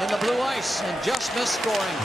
in the blue ice and just missed scoring.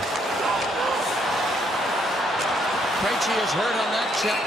Krejci is hurt on that check.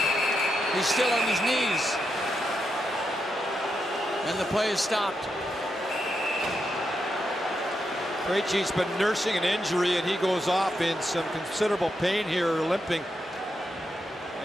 He's still on his knees. And the play is stopped. Krejci's been nursing an injury and he goes off in some considerable pain here, limping.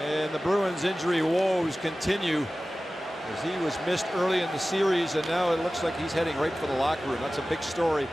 And the Bruins injury woes continue as he was missed early in the series and now it looks like he's heading right for the locker room. That's a big story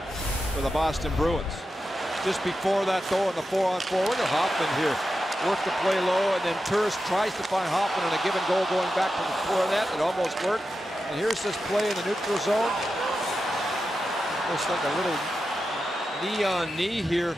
for the Boston Bruins. Just before that though in the four on four, look at Hoffman here. Work the play low and then Turris tries to find Hoffman in a given goal going back from the floor. It almost worked. And here's this play in the neutral zone. Looks like a little knee on knee here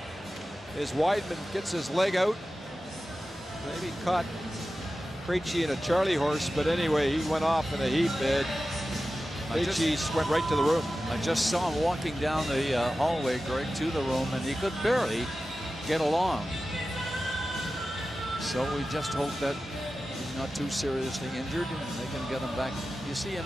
as Wideman gets his leg out. Maybe caught Krejci in a Charlie horse, but anyway, he went off in a heap, Ed. Krejci went right to the room. I just saw him walking down the uh, hallway, Greg, to the room, and he could barely get along. So we just hope that he's not too seriously injured and they can get him back. You see him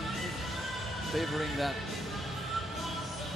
favoring that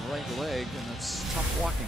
right leg, and it's tough walking